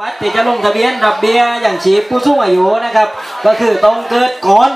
บัตรที่จะลงทะเบียนรับเบี้ยอย่างชีพผู้สูงอายุนะครับ ก็คือต้องเกิดก่อน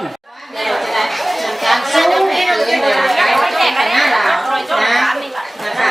การสู้ให้เกิดในร่างกายของแก่หน้าเรานะนะคะ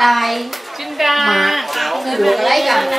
ได้มาคือดูอะไรกันไหม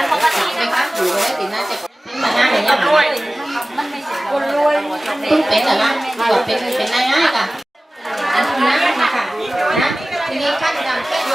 คะดูอะไรติดน้าจะเป็นมาหน้าไหนยังไงเพิ่งเป็นเหรอนะบอกเป็นเป็นง่ายๆกันอันนี้นะนะคะนะทีนี้ขั้น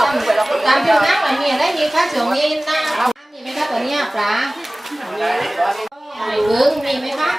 ตอนขั้นตอนตามพิวน้ำมันมีอะไรมีค่าเฉื่ยน้ามีไหมคะตัวเนี้ยปลาไม่เบิ้งมีไหมคะ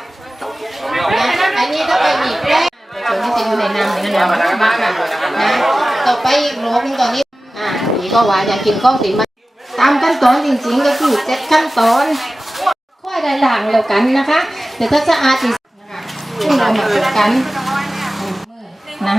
นะอันนี้ก็ไปหนีบแรกส่วนที่จะอยู่ในน้ำในน้ำมากค่ะนะต่อไปอีกโรคหนึงตอนนี้อ่าผีก็ว่าอยากกินข้องติดมาตามขั้นตอนจริงๆก็คือเจ็ดขั้นตอนค่อยได้หลังแล้วกันนะคะแต่ถ้าสะอาดจริงนะคะเรามาดูกันนะ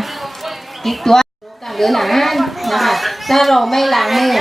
อีกตัว ต่างเดือหนานนะคะถ้าเราไม่ล้างมือ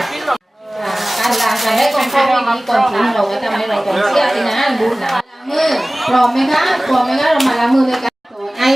การล้างการได้ก่อนเข้าไม่ดีก่อนทิ้งเราก็ทำให้เราต้องเสียสินะดูนะล้างมือพร้อมไหมคะพร้อมไหมคะเรามาล้างมือด้วยกันตัวให้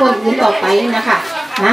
คนอื่นต่อไปนะคะนะ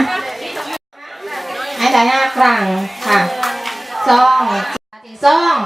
ให้ได้ห้าครั้งค่ะซองที่ซอง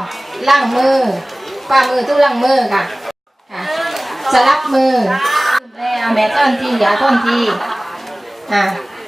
ล้างมือฝ่ามือทุกล้างมือค่ะค่ะสลับมือแม่ต้นทีอย่าต้นทีอะ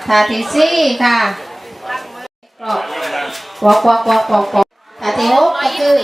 ทาที่สี่ค่ะ วอกวอกกวอกกวอกกวอกทาที่หกก็คือ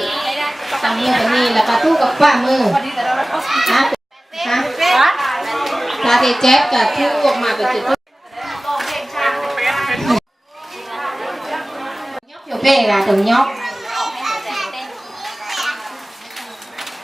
ตั้งมือแบบนี้แล้วก็ตู้กับฝ่ามือนะนะทาที่เจ็ดก็ทู่ออกมาก็คือ nhóc hiểu về là từng nhóc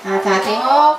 à cả tiếng ốc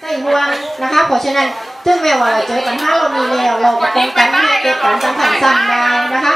ใส่ห่วงนะคะเพราะฉะนั้นถึงแม้ว่าเราเจอปัญหาเรามีแล้วเราก็ป้องกันให้เกิดการสัมผัสซ้ำได้นะคะ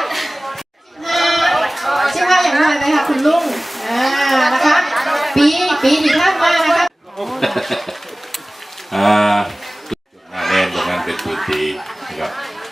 สิบห้าอย่างไรไหมคะคุณลุงอ่านะคะ ปีปีที่ผ่านมานะคะ อ่าหน้าแน่นตรง นั้นเป็นพื้นที่นะครับ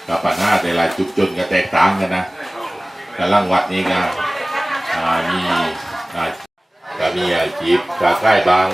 กับปัญหาแต่ละจุดจนก็แตกต่างกันนะแต่ล่างวัดนี้ก็อ่ามีอ่าก็มีอาชีพกาใกล้บาง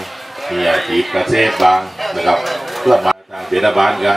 มีอาชีพเกษตรบางนะครับเพื่อมาทางเทศบาลก็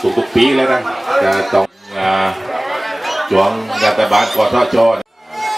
ทุกทุกปีแล้วนะจะต้องอ่าจวงรัฐบาลกสช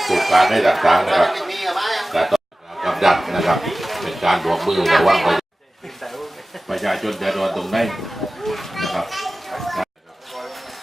สูกการให้ต่างๆนะครับแต่ต้องกำดันนะครับ เป็นการรวมมือระหว่างประประชาชนจะโดนตรงไหนนะครับ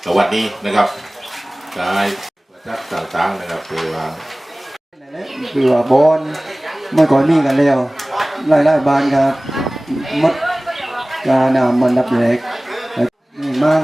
แต่วันนี้นะครับได้ประทับต่างๆนะครับคือว่าคือว่าบอนไม่ก่อนมีกันแล้วไล่ไล่บานครับมดกาหนามมันดับเล็กนี่มั่ง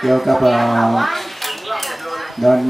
เกี่ยวกับอ่าดัน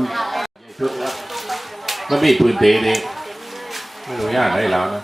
มันมีพื้นที่นี่ไม่รู้ย่านไหนแล้วนะ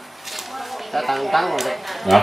ta tăng tăng rồi đấy เนาะ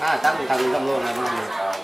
à tăng tăng trong luôn là mà ตังทำโรงตึง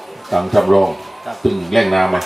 แรงน้ำมา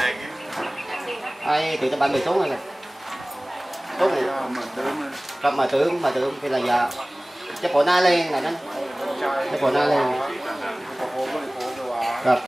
ai thì các bạn bị trốn rồi này trốn này gặp mà tướng mà tướng thì là giờ cho bộ na lên là nó cho bộ na lên gặp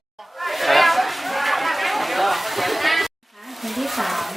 คนที่สาม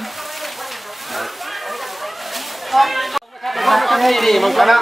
คนที่หกนะคะ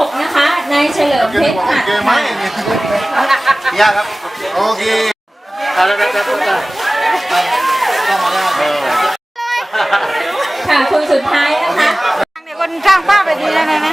นายเฉลิมเพชรอัดค่ะยากครับ โอเคค่ะคนสุดท้ายนะคะคนช่างป้าไปดีได้ไหมไหม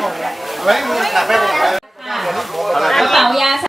ไว้มือหนักไปหมดเลยกระเป๋ายาส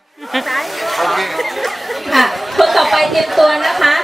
ค่ะ คนต่อไปเตรียมตัวนะคะ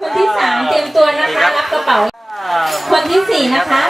คนที่สามเตรียมตัวนะคะ รับกระเป๋า คนที่สี่นะคะ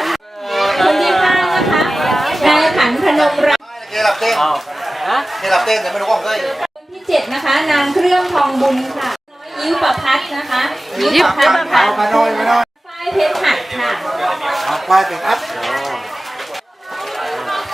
คนที่ห้านะคะนายขันพนมรัต น์เกลับเต้นเกลับเต้นแต่ไม่รู้ว่าเคยคนที่เจ็ดนะคะ นางเครื่องทองบุญค่ะ น้อยยิ้วประพัดนะคะยิ้วประพัดค่ะมาน้อยมาน้อยฝ้ายเพชรหัดค่ะควายเป็นอัพ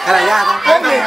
อะไรยากต้องเต้น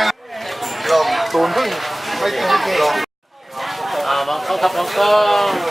ลงตูนเพิ่งไม่ถึงเกลง bằng không thập bằng con การ